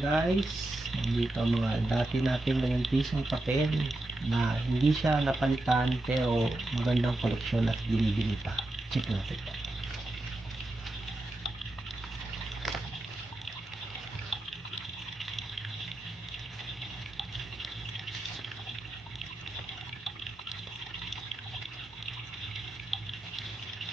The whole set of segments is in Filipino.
guys, dito mga dati natin ngayon pisong papel na hindi siya napalitan pero magandang koleksyon at binibili pa. Check natin.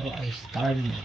Ito ay Starnet.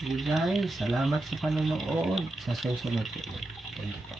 Okay guys, salamat sa panonood. Sa susunod po. Thank you po.